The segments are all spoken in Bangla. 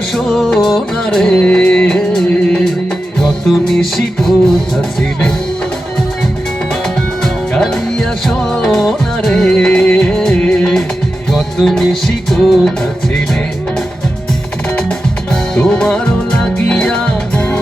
সোনা রে। কত নিশি কোথা ছিলে। কালিয়া সোনা রে। কত কোথা ছিলে। তোমারও লাগিয়া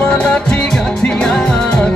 মালাটি গাথিয়া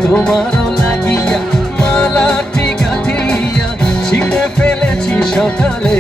তোমারও লাগিয়া মালাটি গাথিয়া ছিঁড়ে ফেলেছি সকালে।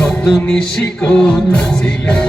কত নিশি কোথা ছিলে।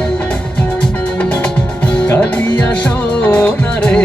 কালিয়া সোনারে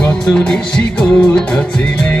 কত নিশি কোথা ছিলে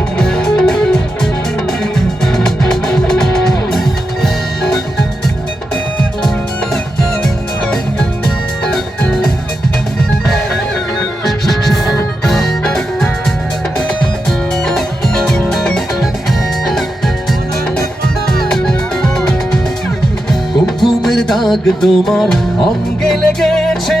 দাগ তোমার অঙ্গে লেগেছে,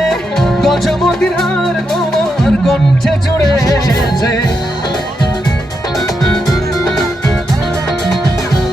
গজমতির হার তোমার কণ্ঠে জুড়েছে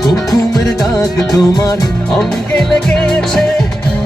কুমকুমের দাগ তোমার অঙ্গে লেগেছে,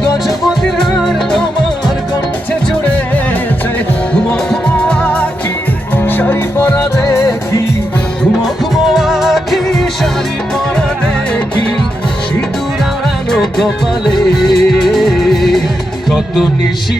গজমতির হার তোমার কণ্ঠে জুড়েছে ঘুমো ঘুমো আখি, শাড়ি পরা দেখি। ঘুমো ঘুমো আখি, শাড়ি কপালে কত নিশি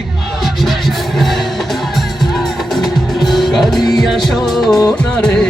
কালিয়া সোনারে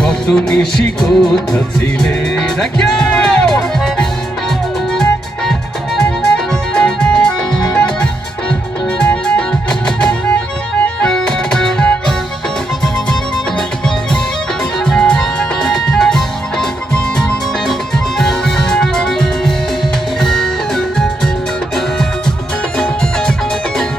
কত নিশি কোথা ছিলে। রাখিও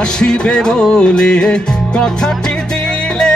আসিবে বলে কথাটি দিলে।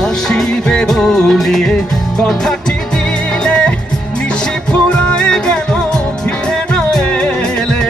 আসিবে বলে কথাটি দিলে, নিশি ফুরায় গেল, ফিরে না এলে।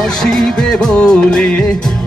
আসিবে বলে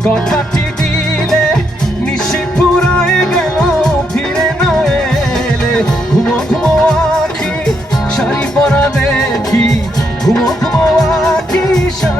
কথাটি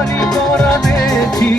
শাড়ি পরা দেখি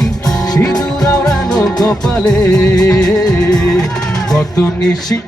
সিঁদুর আওড়ানো কপালে। কত নিশি।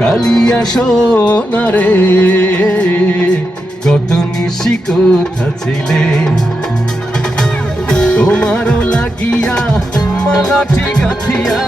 কালিয়া সোনা রে। কত নিশি কোথা ছিলে? তোমারও লাগিয়া মালাটি গাথিয়া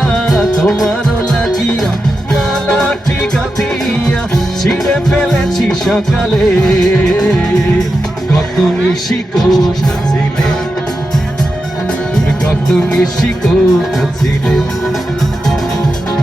তোমারও লাগিয়া মালাটি গাথিয়া ছিঁড়ে ফেলেছি সকালে। তুমি শিখো ছিলে? তুমি কত নিশিখো ছিলে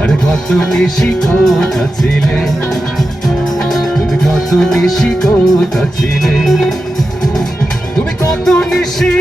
আর কত নিশিখো ছিলে? তুমি কত নিশিখো ছিলে? তুমি কত নিশি